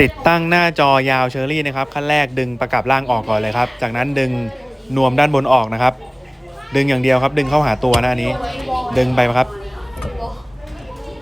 ติดตั้งหน้าจอยาวเชอรี่นะครับขั้นแรกดึงประกับล่างออกก่อนเลยครับ จากนั้นดึงนวมด้านบนออกนะครับ ดึงอย่างเดียวครับ ดึงเข้าหาตัวนะอันนี้ ดึงไปครับ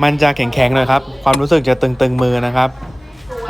มันจะแข็งๆหน่อยครับ ความรู้สึกจะตึงๆมือนะครับ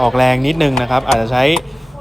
ออกแรงนิดนึงนะครับ อาจจะใช้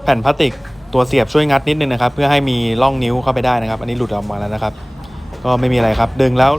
แผ่นพลาสติกตัวเสียบช่วยงัดนิดนึงนะครับ เพื่อให้มีร่องนิ้วเข้าไปได้นะครับ อันนี้หลุดออกมาแล้วนะครับ ก็ไม่มีอะไรครับ ดึงแล้ว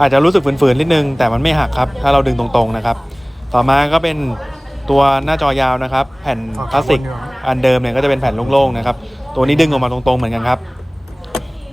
อาจจะรู้สึกฝืนๆนิดนึง แต่มันไม่หักครับ ถ้าเราดึงตรงๆนะครับ ต่อมาก็เป็น ตัวหน้าจอยาวนะครับ แผ่นพลาสติกอันเดิมเนี่ยก็จะเป็นแผ่นโล่งๆนะครับ ตัวนี้ดึงออกมาตรงๆเหมือนกันครับ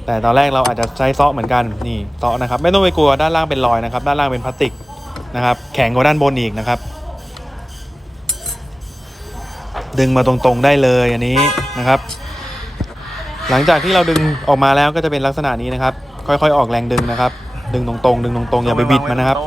แต่ตอนแรกเราอาจจะใช้เซาะเหมือนกันนี่เซาะนะครับ ไม่ต้องไปกลัวด้านล่างเป็นรอยนะครับ ด้านล่างเป็นพลาสติกนะครับ แข็งกว่าด้านบนอีกนะครับ ดึงมาตรงๆได้เลยอันนี้นะครับ หลังจากที่เราดึงออกมาแล้วก็จะเป็นลักษณะนี้นะครับ ค่อยๆ ออกแรงดึงนะครับ ดึงตรงๆดึงตรงๆอย่าไปบิดมันนะครับ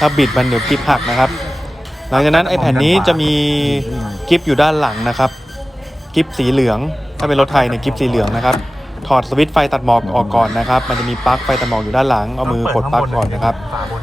ถ้าบิดมันเดี๋ยวกิบหักนะครับ หลังจากนั้นไอ้แผ่นนี้จะมีกิฟอยู่ด้านหลังนะครับ กิฟสีเหลือง ถ้าเป็นรถไทยเนี่ยกิฟสีเหลืองนะครับ ถอดสวิตช์ไฟตัดหมอกออกก่อนนะครับ มันจะมีปลั๊กไฟตัดหมอกอยู่ด้านหลัง เอามือปลดปลั๊กก่อนนะครับฝาบน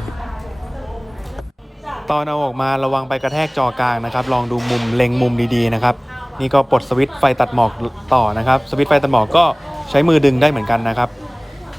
ตอนเอาออกมาระวังไปกระแทกจอกลางนะครับ ลองดูมุมเล็งมุมดีๆนะครับ นี่ก็ปลดสวิตช์ไฟตัดหมอกต่อนะครับ สวิตช์ไฟตัดหมอกก็ใช้มือดึงได้เหมือนกันนะครับ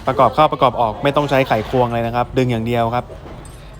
ประกอบเข้าประกอบออกไม่ต้องใช้ไขควงเลยนะครับ ดึงอย่างเดียวครับ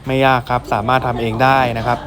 ไม่ยากครับ สามารถทำเองได้นะครับ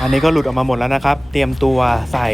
อันนี้ก็หลุดออกมาหมดแล้วนะครับ เตรียมตัวใส่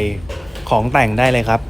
ของแต่งได้เลยครับ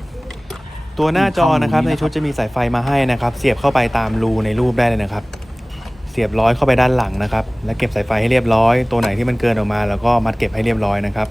ตัวหน้าจอนะครับในชุดจะมีสายไฟมาให้นะครับ เสียบเข้าไปตามรูในรูปได้เลยนะครับ เสียบร้อยเข้าไปด้านหลังนะครับ แล้วเก็บสายไฟให้เรียบร้อย ตัวไหนที่มันเกินออกมา แล้วก็มัดเก็บให้เรียบร้อยนะครับ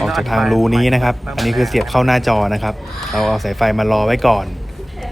ออกจากทางรูนี้นะครับ อันนี้คือเสียบเข้าหน้าจอนะครับ เราเอาสายไฟมารอไว้ก่อน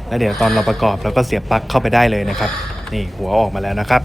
แล้วเดี๋ยวตอนเราประกอบเราก็เสียบปลั๊กเข้าไปได้เลยนะครับ นี่หัวออกมาแล้วนะครับ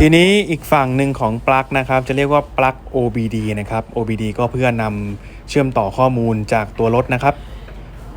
ทีนี้อีกฝั่งหนึ่งของปลั๊กนะครับ จะเรียกว่าปลั๊ก OBD นะครับ OBD ก็เพื่อนำเชื่อมต่อข้อมูลจากตัวรถนะครับ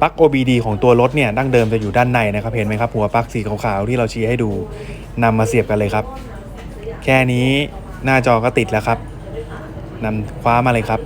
ปลั๊ก OBD ของตัวรถเนี่ยดั้งเดิมจะอยู่ด้านในนะครับ เห็นไหมครับ หัวปลั๊กสีขาวๆที่เราชี้ให้ดูนำมาเสียบกันเลยครับ แค่นี้หน้าจอก็ติดแล้วครับนำคว้ามาเลยครับ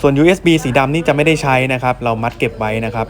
ส่วน USB สีดำนี่จะไม่ได้ใช้นะครับ เรามัดเก็บไว้นะครับ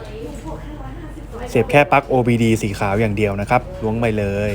เสียบแค่ปลั๊ก OBD สีขาวอย่างเดียวนะครับล้วงไปเลย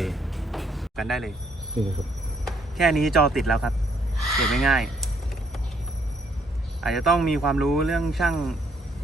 กันได้เลย นี่นะครับแค่นี้จอติดแล้วครับเสียบง่ายๆอาจจะต้องมีความรู้เรื่องช่าง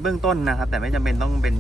เบื้องต้นนะครับ แต่ไม่จำเป็นต้องเป็น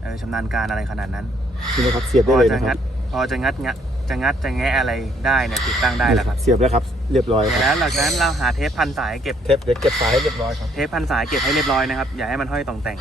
เอ่อชำนาญการอะไรขนาดนั้น นี่นะครับเสียบพได้อเลยจะนะคงัรัดบพอจะงัดงะจะงัดจะแงะอะไรได้เนี่ยติดตั้งได้แล้วครับเสียบแล้วครับ เรียบร้อยเสร็จครับแล้วหลังจากนั้นเราหาเทปพันสายเก็บ เทปเดี๋ยวเก็บสายให้เรียบร้อยครับ เทปพันสายเก็บให้เรียบร้อยนะครับ อย่าให้มันห้อยต่องแต่ง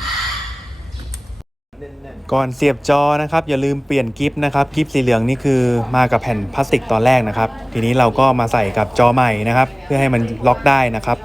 ก่อนเสียบจอนะครับ อย่าลืมเปลี่ยนกิฟต์นะครับกิฟต์สีเหลืองนี่คือมากับแผ่นพลาสติกตอนแรกนะครับ ทีนี้เราก็มาใส่กับจอใหม่นะครับ เพื่อให้มันล็อกได้นะครับ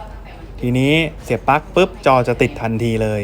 ทีนี้เสียบปลั๊กปุ๊บจอจะติดทันทีเลย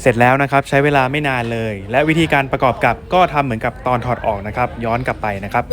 เสร็จแล้วนะครับใช้เวลาไม่นานเลย และวิธีการประกอบกับก็ทำเหมือนกับตอนถอดออกนะครับ ย้อนกลับไปนะครับ